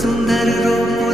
सुंदर रूप